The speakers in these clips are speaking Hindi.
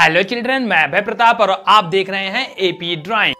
हेलो चिल्ड्रन मैं अभय प्रताप और आप देख रहे हैं एपी ड्राइंग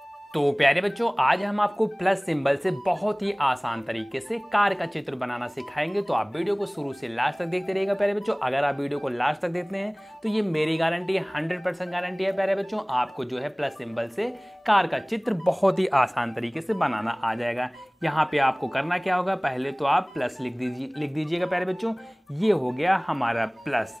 तो प्यारे बच्चों, आज हम आपको प्लस सिंबल से बहुत ही आसान तरीके से कार का चित्र बनाना सिखाएँगे। तो आप वीडियो को शुरू से लास्ट तक देखते रहिएगा प्यारे बच्चों। अगर आप वीडियो को लास्ट तक देखते हैं तो ये मेरी गारंटी है हंड्रेड परसेंट गारंटी है प्यारे बच्चों। आपको जो है प्लस सिंबल से कार का चित्र बहुत ही आसान तरीके से बनाना आ जाएगा। यहाँ पे आपको करना क्या होगा? पहले तो आप प्लस लिख दीजिए, लिख दीजिएगा प्यारे बच्चों। ये हो गया हमारा प्लस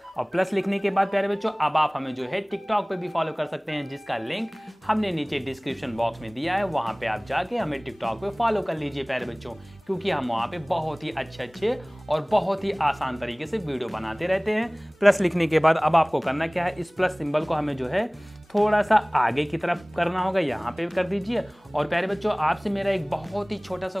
और प्लस लिखने के बाद प्यारे बच्चों, अब आप हमें जो है टिकटॉक पे भी फॉलो कर सकते हैं, जिसका लिंक हमने नीचे डिस्क्रिप्शन बॉक्स में दिया है। वहाँ पे आप जाके हमें टिकटॉक पे फॉलो कर लीजिए प्यारे बच्चों, क्योंकि हम वहाँ पे बहुत ही अच्छे अच्छे और बहुत ही आसान तरीके से वीडियो बनाते रहते हैं। प्लस लिखने के बाद अब आपको करना क्या है? इस प्लस सिंबल को हमें जो है थोड़ा सा आगे की तरफ़ करना होगा, यहाँ पे कर दीजिए। और प्यारे बच्चों, आपसे मेरा एक बहुत ही छोटा सा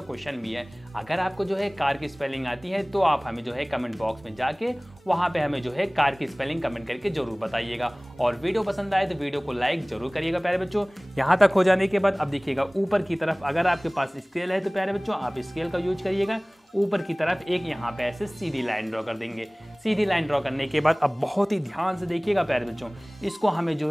क्वेश्चन भी है। अगर आपको जो है कार की स्पेलिंग आती है तो आप हमें जो है कमेंट बॉक्स में जाके, वहाँ पे हमें जो है कार की स्पेलिंग कमेंट करके ज़रूर बताइएगा। और वीडियो पसंद आए तो वीडियो को लाइक ज़रूर करिएगा, प्यारे बच्चों। यहाँ तक हो जाने के बाद, अब देखिएगा, ऊपर की तरफ़ अगर आपके पास स्केल है तो प्यारे बच्चों, आप स्केल का यूज़ करिएगा। ऊपर की तरफ़ एक यहाँ पे ऐसे सीधी लाइन ड्रॉ कर देंगे। सीधी लाइन ड्रॉ करने के बाद अब बहुत ही ध्यान से देखिएगा, प्यारे बच्चों, इसको हमें जो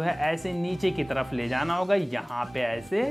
है ऐसे नीचे की तरफ़ ले जाना होगा, यहाँ पे ऐसे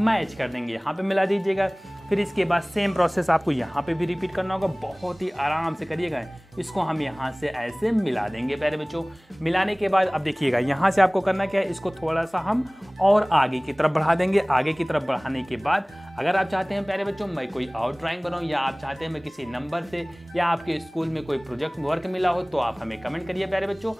मैच कर देंगे। यहाँ पे मिला दीजिएगा। फिर इसके बाद सेम प्रोसेस आपको यहाँ पे भी रिपीट करना होगा। बहुत ही आराम से करिएगा। इसको हम यहाँ से ऐसे मिला देंगे प्यारे बच्चों। मिलाने के बाद अब देखिएगा, यहाँ से आपको करना क्या है? इसको थोड़ा सा हम और आगे की तरफ़ बढ़ा देंगे। आगे की तरफ़ बढ़ाने के बाद अगर आप चाहते हैं प्यारे बच्चों, मैं कोई और ड्राइंग बनाऊँ, या आप चाहते हैं मैं किसी नंबर से, या आपके स्कूल में कोई प्रोजेक्ट वर्क मिला हो तो आप हमें कमेंट करिए प्यारे बच्चों।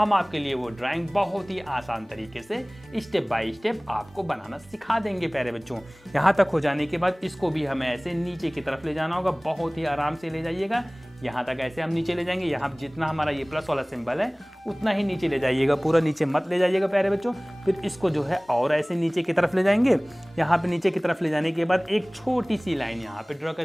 हम आपके लिए वो ड्राइंग बहुत ही आसान तरीके से स्टेप बाय स्टेप आपको बनाना सिखा देंगे, प्यारे बच्चों। यहाँ तक हो जाने के बाद इसको भी हमें ऐसे नीचे की तरफ़ ले जाना होगा। बहुत ही आराम से ले जाइएगा। यहाँ तक ऐसे हम नीचे ले जाएँगे। यहाँ जितना हमारा ये प्लस वाला सिंबल है, उतना ही नीचे ले जाइएगा, पूरा नीचे मत ले जाइएगा प्यारे बच्चों। फिर इसको जो है और ऐसे नीचे की तरफ़ ले जाएँगे। यहाँ पे नीचे की तरफ़ ले जाने के बाद एक छोटी सी लाइन यहाँ पे ड्रॉ कर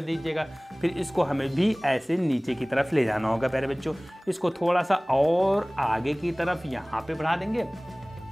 दीजिएगा। फिर इसको हमें भी ऐसे नीचे की तरफ़ ले जाना होगा प्यारे बच्चों। इसको थोड़ा सा और आगे की तरफ़ यहाँ पे बढ़ा देंगे।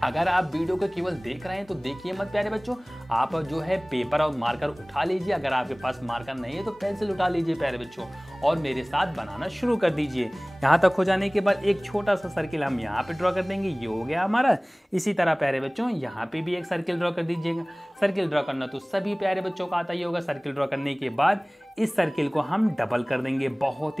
अगर आप वीडियो को केवल देख रहे हैं तो देखिए मत प्यारे बच्चों। आप जो है पेपर और मार्कर उठा लीजिए। अगर आपके पास मार्कर नहीं है तो पेंसिल उठा लीजिए प्यारे बच्चों। और मेरे साथ बनाना शुरू कर दीजिए। यहाँ तक हो जाने के बाद एक छोटा सा सर्किल हम यहाँ पे ड्रॉ कर देंगे। ये हो गया हमारा। इसी तरह प्यारे बच्चों, यहाँ पे भी एक सर्किल ड्रॉ कर दीजिएगा। सर्किल ड्रॉ करना तो सभी प्यारे बच्चों का आता ही होगा। सर्किल ड्रॉ करने के बाद इस सर्किल को हम डबल कर देंगे। बहुत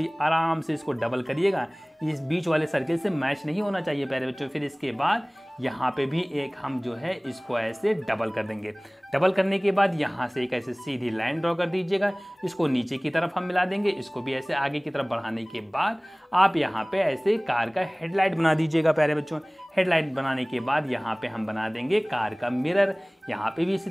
ही आराम से इसको डबल करिएगा। इस बीच वाले सर्किल से मैच नहीं होना चाहिए प्यारे बच्चों, फिर इसके बाद यहाँ पे भी एक हम जो है इसको ऐसे डबल कर देंगे। डबल करने के बाद यहाँ से एक ऐसे सीधी लाइन ड्रॉ कर दीजिएगा। इसको नीचे की तरफ़ हम मिला देंगे। इसको भी ऐसे आगे की तरफ़ बढ़ाने के बाद आप यहाँ पे ऐसे कार का हेडलाइट बना दीजिएगा, प्यारे बच्चों। हेडलाइट बनाने के बाद यहाँ पे हम बना देंगे कार का मिरर। यहाँ पे भी इसी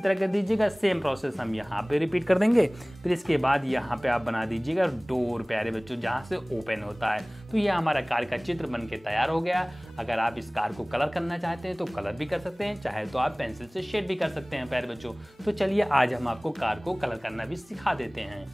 तरह कर दीजिएगा सेम प्रोसेस हम यहाँ पे रिपीट कर देंगे। फिर इसके बाद यहाँ पे आप बना दीजिएगा डोर प्यारे बच्चों, जहाँ से ओपन होता है। तो ये हमारा कार का चित्र बन के तैयार हो गया। अगर आप इस कार को कलर करना चाहते हैं तो कलर भी कर सकते हैं, चाहे तो आप पेंसिल से शेड भी कर सकते हैं, प्यारे बच्चों। तो चलिए आज हम आपको कार को कलर करना भी सिखा देते हैं।